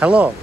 Hello,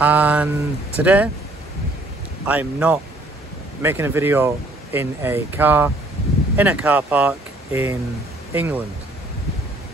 and today I'm not making a video in a car, in a car park in England.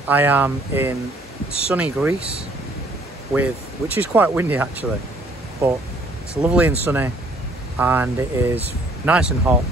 I am in sunny Greece with, which is quite windy actually, but it's lovely and sunny and it is nice and hot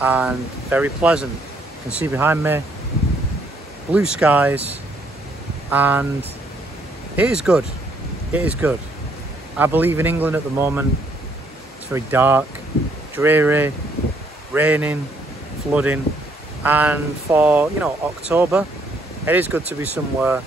and very pleasant. You can see behind me blue skies and it is good. It is good. I believe in England at the moment. It's very dark, dreary, raining, flooding, and for you know October, it is good to be somewhere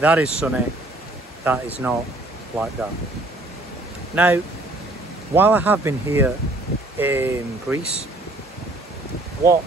that is sunny, that is not like that. Now, while I have been here in Greece, what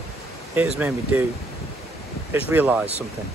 it has made me do is realise something.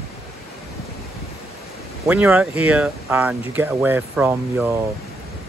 When you're out here and you get away from your,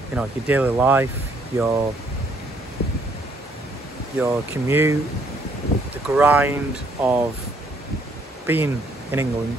you know, your daily life, your your commute, the grind of being in England,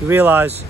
you realise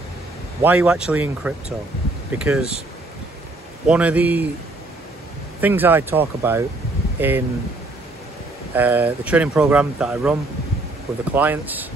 why you actually in crypto. Because one of the things I talk about in uh, the training program that I run with the clients,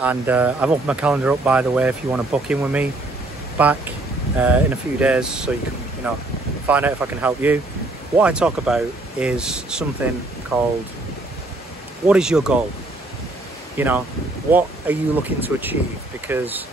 and uh, I've opened my calendar up by the way if you want to book in with me back uh, in a few days, so you can you know find out if I can help you. What I talk about is something called what is your goal? You know, what are you looking to achieve? Because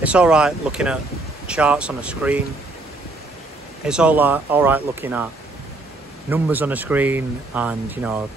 it's all right looking at charts on a screen. It's all right, all right looking at numbers on a screen and you know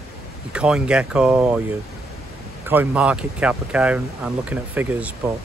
your CoinGecko or your coin market cap account and looking at figures but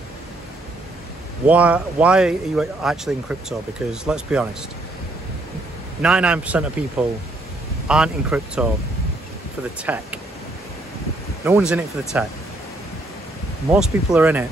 why why are you actually in crypto? Because let's be honest 99% of people aren't in crypto for the tech. No one's in it for the tech. Most people are in it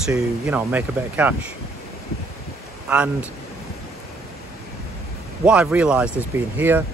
to you know make a bit of cash. And what I've realized is being here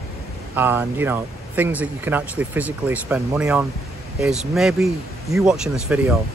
and you know things that you can actually physically spend money on is maybe you watching this video,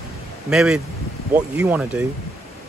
maybe what you want to do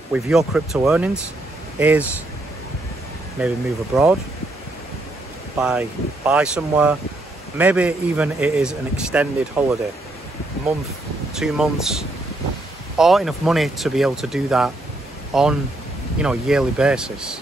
with your crypto earnings is maybe move abroad, buy buy somewhere, maybe even it is an extended holiday, month, two months, or enough money to be able to do that on you know a yearly basis.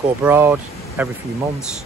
Go abroad every few months.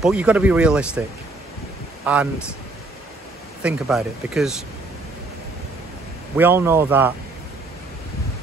But you've got to be realistic and think about it because we all know that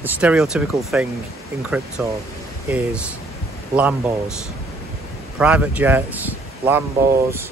the stereotypical thing in crypto is Lambos, private jets, Lambos,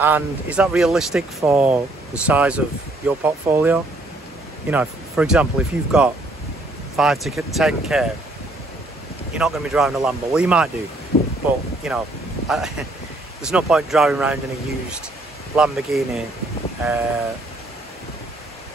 and is that realistic for the size of your portfolio? You know, for example, if you've got five to 10k, you're not going to be driving a Lambo. Well, you might do, but you know, I, there's no point driving around in a used Lamborghini uh,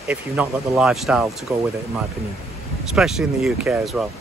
if you've not got the lifestyle to go with it, in my opinion, especially in the UK as well.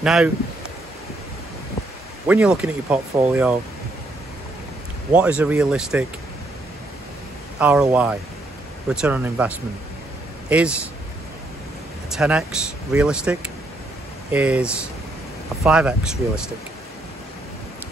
Now, when you're looking at your portfolio, what is a realistic ROI, return on investment? Is a 10x realistic? Is a 5x realistic?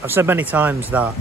I've said many times that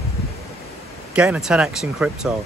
getting a 10x in crypto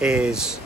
is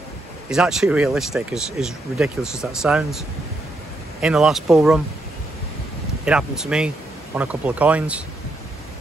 is actually realistic, as, as ridiculous as that sounds. In the last bull run, it happened to me on a couple of coins.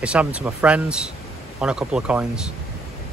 It's happened to my friends on a couple of coins.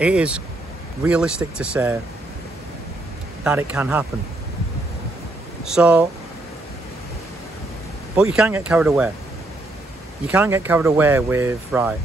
It is realistic to say that it can happen. So, but you can't get carried away. You can't get carried away with, right,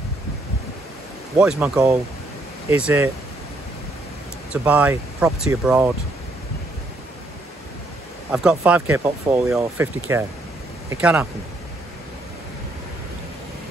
what is my goal? Is it to buy property abroad? I've got 5k portfolio, 50k. It can happen.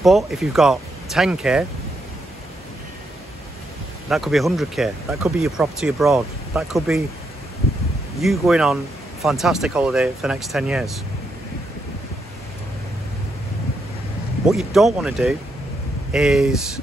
But if you've got 10k, that could be 100k. That could be your property abroad. That could be you going on fantastic holiday for the next 10 years. What you don't want to do is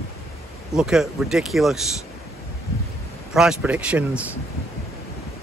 look at ridiculous price predictions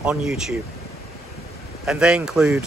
on YouTube. And they include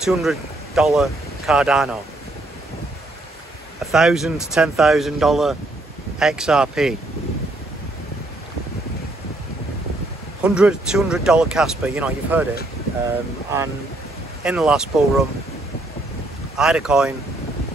$200 Cardano, a thousand to ten thousand dollar XRP, hundred, two hundred dollar Casper. You know, you've heard it. Um, and in the last bull run, I had a coin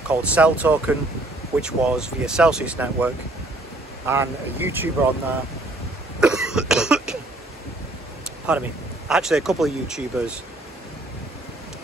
called CEL Token, which was via Celsius Network, and a YouTuber on there. pardon me. Actually, a couple of YouTubers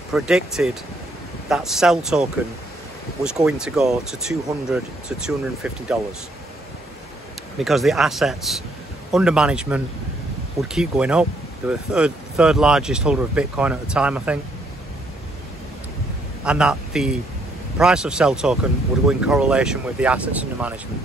predicted that CEL Token was going to go to 200 to 250 dollars because the assets under management would keep going up. They were the third, third largest holder of Bitcoin at the time, I think, and that the price of CEL Token would go in correlation with the assets under management.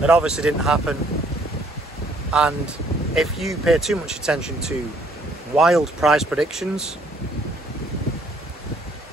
That obviously didn't happen, and if you pay too much attention to wild price predictions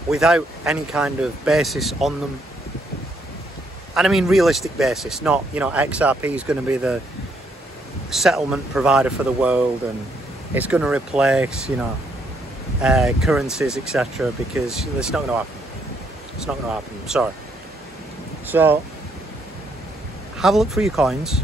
without any kind of basis on them. And I mean realistic basis, not, you know, XRP is going to be the settlement provider for the world and it's going to replace, you know, uh, currencies, etc. Because it's not going to happen. It's not going to happen. I'm sorry. So, have a look for your coins.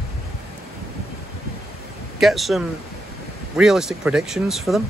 Get some realistic predictions for them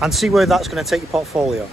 and see where that's going to take your portfolio.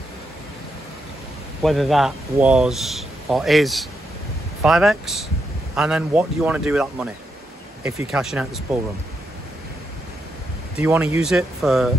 Whether that was or is 5x, and then what do you want to do with that money if you're cashing out this bull run? Do you want to use it for,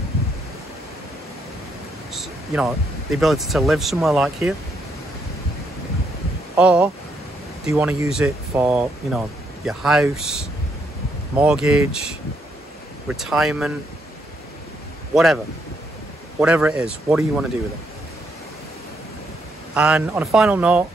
you know, the ability to live somewhere like here? Or do you want to use it for, you know, your house, mortgage, retirement, whatever? whatever it is, what do you want to do with it? And on a final note,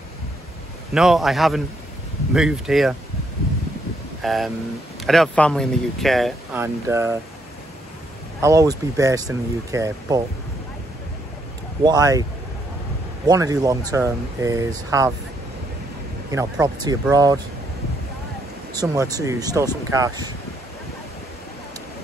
no, I haven't moved here. Um, I do have family in the UK and uh, I'll always be based in the UK, but what I want to do long term is have, you know, property abroad, somewhere to store some cash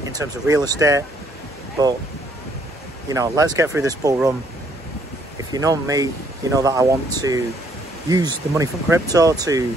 in terms of real estate, but you know, let's get through this bull run. If you know me, you know that I want to use the money from crypto to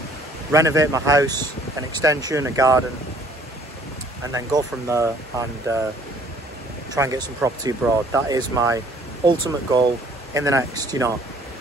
renovate my house, an extension, a garden, and then go from there and uh, try and get some property abroad. That is my ultimate goal in the next, you know,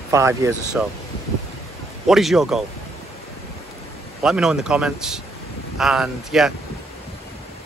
five years or so. What is your goal? Let me know in the comments. And yeah,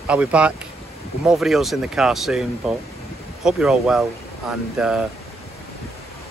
I'll be back with more videos in the car soon, but Hope you're all well and uh,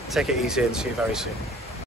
take it easy and see you very soon.